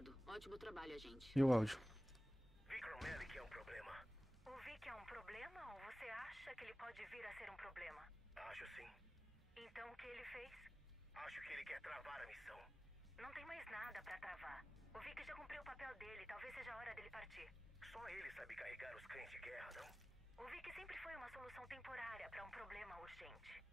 Eliminado. Ótimo trabalho, agente. E o áudio? Vikram é um problema. O Vic é um problema ou você acha que ele pode vir a ser um problema? Acho sim. Então o que ele fez? Acho que ele quer travar a missão. Não tem mais nada pra travar. O Vic já cumpriu o papel dele, talvez seja a hora dele partir. Só ele sabe carregar os cães de guerra, não? O Vic sempre foi uma solução temporária pra um problema urgente.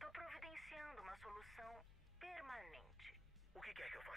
Tô providenciando uma solução permanente. O que quer que eu faça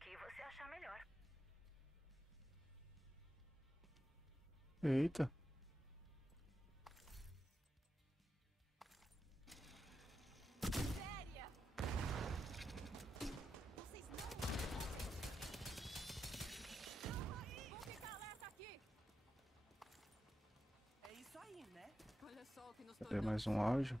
nos Cadê tornamos. mais um áudio?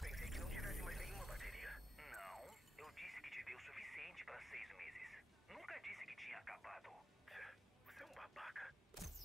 Pensei que não tivesse mais nenhuma bateria. Não, eu disse que te dei o suficiente para seis meses. Nunca disse que tinha acabado. Você é um babaca.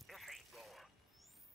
Eu sei. Bom,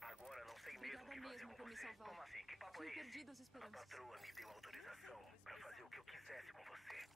agora não sei mesmo o Obrigada que fazer mesmo com por me você. Salvar. Como assim? Que papo Tinha é esse? perdido as A esperanças. patroa me deu autorização para fazer o que eu quisesse com você.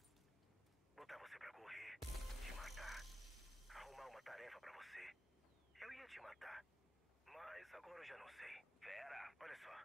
Botar você pra correr, te matar, arrumar uma tarefa pra você. Eu ia te matar, mas agora eu já não sei. Vera, olha só.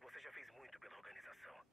Você já fez muito pela organização.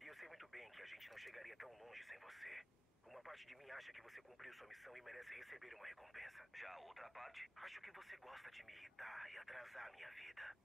E eu sei muito bem que a gente não chegaria tão longe sem você. Uma parte de mim acha que você cumpriu sua missão e merece receber uma recompensa. Já a outra parte? Acho que você gosta de me irritar e atrasar a minha vida.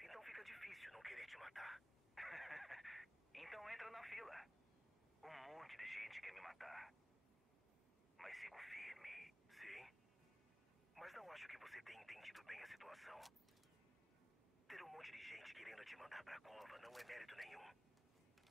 Então fica difícil não querer te matar. então entra na fila. Um monte de gente quer me matar. Mas sigo firme. Sim. Mas não acho que você tenha entendido bem a situação. Ter um monte de gente querendo te mandar pra cova não é mérito nenhum.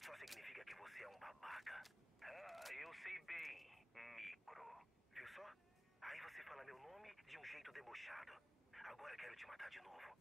Só significa que você é um babaca. Ah, eu sei bem, micro. Viu só? Aí você fala meu nome de um jeito debochado. Agora quero te matar de novo.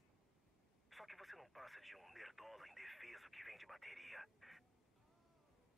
Só que você não passa de um nerdola indefeso que vende bateria.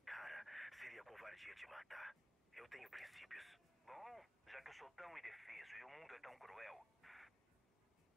Cara, seria covardia te matar. Eu tenho princípios. Bom, já que eu sou tão indefeso e o mundo é tão cruel,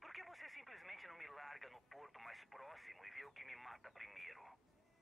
por que você simplesmente não me larga no porto mais próximo e vê o que me mata primeiro?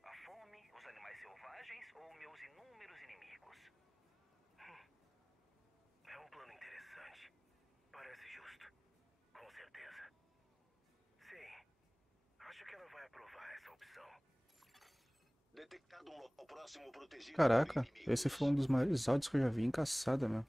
A fome, os animais selvagens ou meus inúmeros inimigos? Hum. É um plano interessante. Parece justo. Com certeza. Sim. Acho que ela vai aprovar essa opção. Detectado um local próximo protegido. Caraca, esse foi um dos maiores áudios que eu já vi em caçada, meu.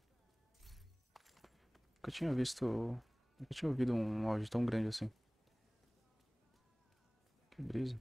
Nunca tinha visto. Nunca tinha ouvido um áudio tão grande assim. Que brisa.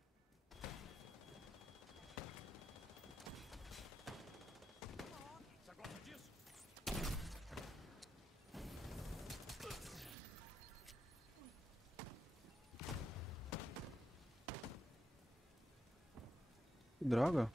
Droga.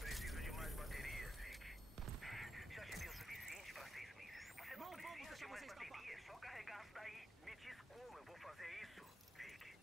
Preciso de mais baterias, Vic. Já te dei o suficiente para seis meses. Você não, precisa de mais bateria, é só carregar as daí. Me diz como eu vou fazer isso, Vic.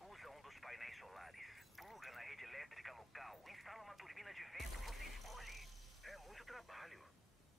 Usa um dos painéis solares, pluga na rede elétrica local, instala uma turbina de vento, você escolhe. É muito trabalho,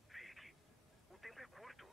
Vic. O tempo é curto.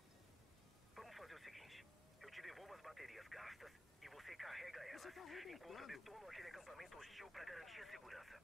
Vamos fazer o seguinte: eu te devolvo as baterias gastas e você carrega elas. Você tá arrebentando. Enquanto eu detono aquele acampamento hostil para garantir a segurança.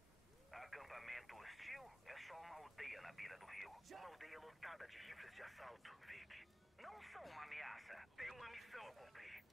Acampamento hostil é só uma aldeia na beira do rio. Uma aldeia lotada de rifles de assalto, Vic. Não são uma ameaça. Tem uma missão a cumprir.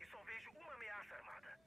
E só vejo uma ameaça armada.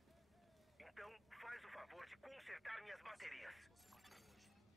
Então, faz o favor de consertar minhas baterias.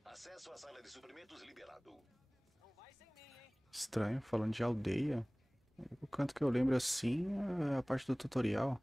Acesso à sala de suprimentos liberado. Estranho, falando de aldeia. O canto que eu lembro assim é a parte do tutorial.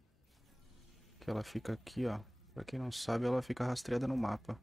Que ela fica aqui, ó. Pra quem não sabe, ela fica rastreada no mapa.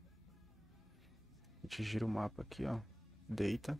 A gente gira o mapa aqui, ó. Deita.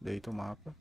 Deita o mapa.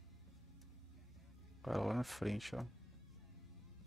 Vai lá na frente, ó.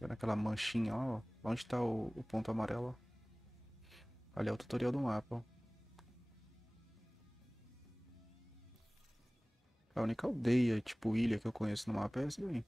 Vendo aquela manchinha, ó. Onde tá o, o ponto amarelo, ó. Ali é o tutorial do mapa, ó. A única aldeia, tipo ilha que eu conheço no mapa é essa daí.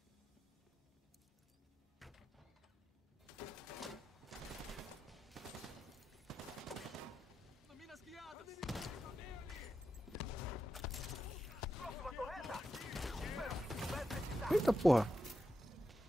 Eita porra!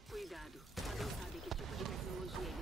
Cuidado. Não sabe que tipo de tecnologia.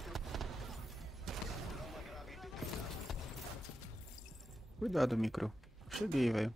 Cuidado, micro. Cheguei, velho.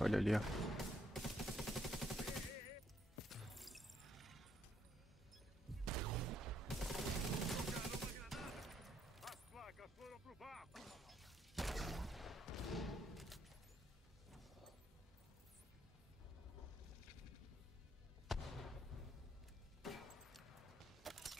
Olha ali, ó.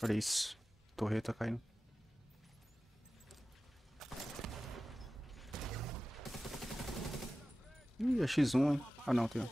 Olha isso. Torreta caindo. Ih, é X1, hein? Ah não, tem. um.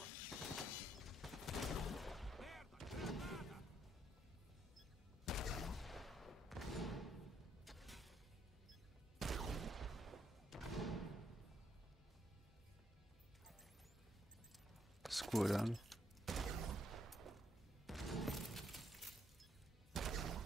Escurando.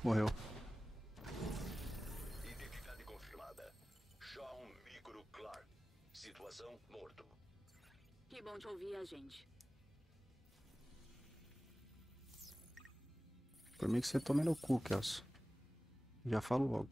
Morreu. Identidade confirmada. Shawn Micro Clark. Situação morto. Que bom te ouvir, agente. Por mim que você tome no cu, Kelso. Já falo logo.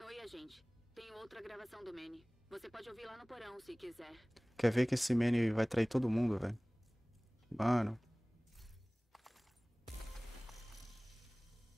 Oi, agente. Tenho outra gravação do Manny. Você pode ouvir lá no porão, se quiser. Quer ver que esse Manny vai trair todo mundo, velho? Mano.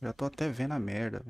Já tô até vendo a merda.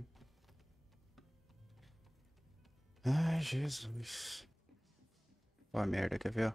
Ai, Jesus. Ó a merda, quer ver, ó?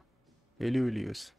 Ele e o Lewis.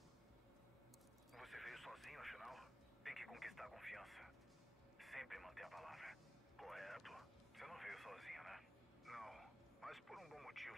Você veio sozinho, afinal? Tem que conquistar a confiança. Sempre manter a palavra. Correto. Você não veio sozinho, né? Não, mas por um bom motivo.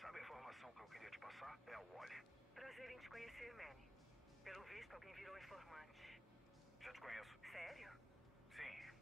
Sabe a informação que eu queria te passar? É a Wally. Prazer em te conhecer, Manny. Pelo visto, alguém virou informante. Já te conheço. Sério? Sim.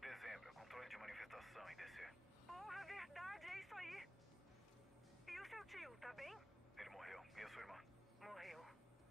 Dezembro, controle de manifestação em DC. Porra, verdade, é isso aí. E o seu tio, tá bem? Ele morreu. E a sua irmã? Morreu.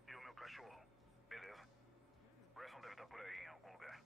E o meu cachorro? Beleza. Grayson deve estar por aí em algum lugar.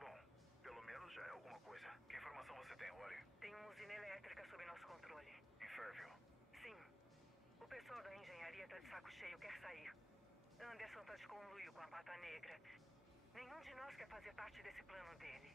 Bom, pelo menos já é alguma coisa. Que informação você tem, Wally? Tem uma usina elétrica sob nosso controle. Em Fairview. Sim. O pessoal da engenharia tá de saco cheio, quer sair. Anderson tá de conluio com a pata negra. Nenhum de nós quer fazer parte desse plano dele.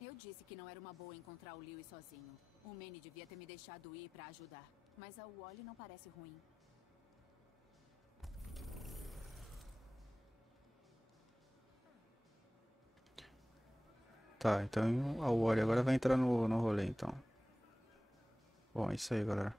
Eu disse que não era uma boa encontrar o Lewis sozinho. O Manny devia ter me deixado ir pra ajudar. Mas a Wally não parece ruim. Tá, então a Wally agora vai entrar no, no rolê, então. Bom, é isso aí, galera.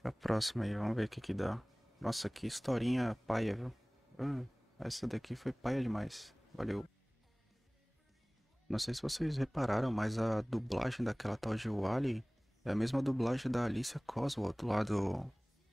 Pra próxima aí, vamos ver o que que dá. Nossa, que historinha paia, viu? Ah, essa daqui foi paia demais. Valeu. Não sei se vocês repararam, mas a dublagem daquela tal de Wally é a mesma dublagem da Alicia Coswell, do,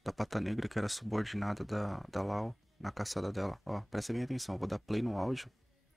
da Pata Negra, que era subordinada da, da Lau na caçada dela. Ó, presta bem atenção, vou dar play no áudio.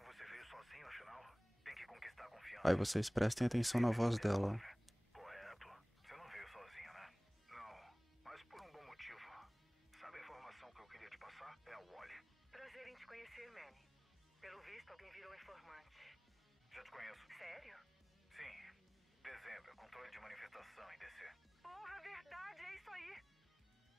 Você sozinho. Aí vocês prestem atenção na voz dela. Correto.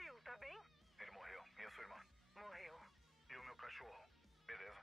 Tio, tá bem? Ele morreu. E a sua irmã? Morreu. E o meu cachorro? Beleza.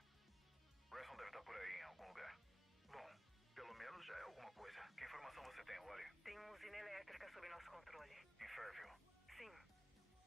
Grayson deve estar por aí em algum lugar. Bom, pelo menos já é alguma coisa. Que informação você tem, Wally? Tem uma usina elétrica sob nosso controle. Em Fairview. Sim.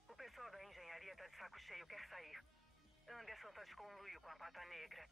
O pessoal da engenharia tá de saco cheio, quer sair. Anderson tá de conluio com a pata negra.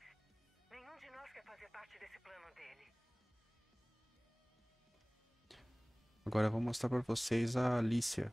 Nenhum de nós quer fazer parte desse plano dele. Agora eu vou mostrar pra vocês a Alicia.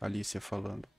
Alicia falando.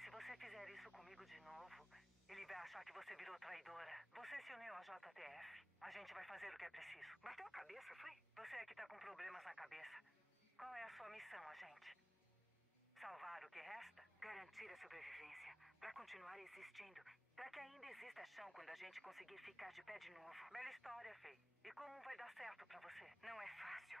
conseguir ficar de pé de novo. Bela história, Faye. E como vai dar certo para você? Não é fácil.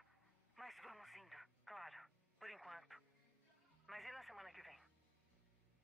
Mas vamos indo. Claro, por enquanto. Mas e na semana que vem?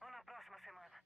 Ou na próxima semana?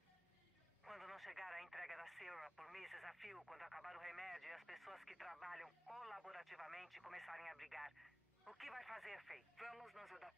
Quando não chegar a entrega da Sarah por meses a fio, quando acabar o remédio e as pessoas que trabalham colaborativamente começarem a brigar. O que vai fazer, Faye? Vamos nos adaptar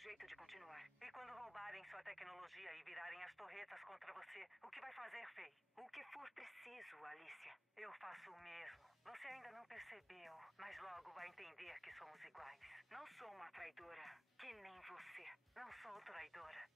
jeito de continuar. E quando roubarem sua tecnologia e virarem as torretas contra você, o que vai fazer, Fei? O que for preciso, Alicia. Eu faço o mesmo. Você ainda não percebeu, mas logo vai entender que somos iguais. Não sou uma traidora, que nem você. Não sou traidora.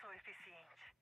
Sou eficiente.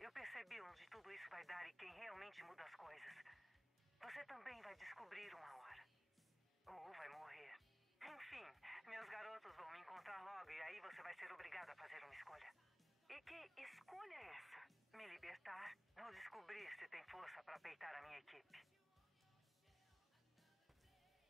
Eu percebi onde tudo isso vai dar e quem realmente muda as coisas. Você também vai descobrir uma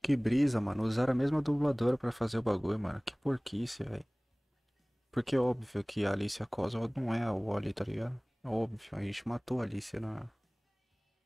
Que brisa, mano. Usaram a mesma dubladora pra fazer o bagulho, mano. Que porquice, velho. Porque é óbvio que a Alicia Cosmo não é a Wally, tá ligado? É óbvio. A gente matou a Alicia na...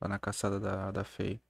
lá na caçada da, da Faye.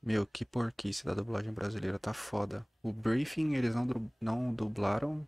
Meu, que porquice da dublagem brasileira. Tá foda. O briefing eles não, não dublaram.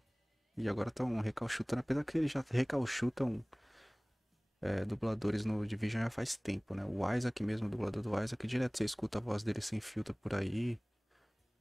E agora estão recalchutando. Apesar que eles já recalchutam é, dubladores no Division já faz tempo, né? O Isaac mesmo, o dublador do Isaac, direto você escuta a voz dele sem filtro por aí.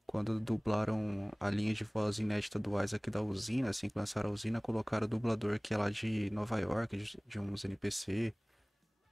Quando dublaram a linha de voz inédita do Isaac da usina, assim que lançaram a usina, colocaram o dublador que é lá de Nova York, de, de uns NPC.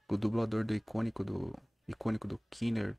O dublador do icônico do icônico do Kinner.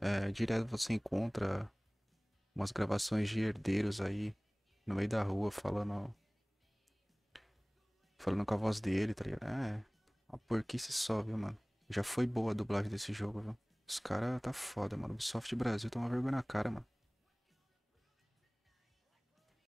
É, direto você encontra umas gravações de herdeiros aí no meio da rua falando falando com a voz dele, tá ligado? É, a porquice só, viu, mano? Já foi boa a dublagem desse jogo, viu? Os caras tá foda, mano. Ubisoft Brasil uma vergonha na cara, mano.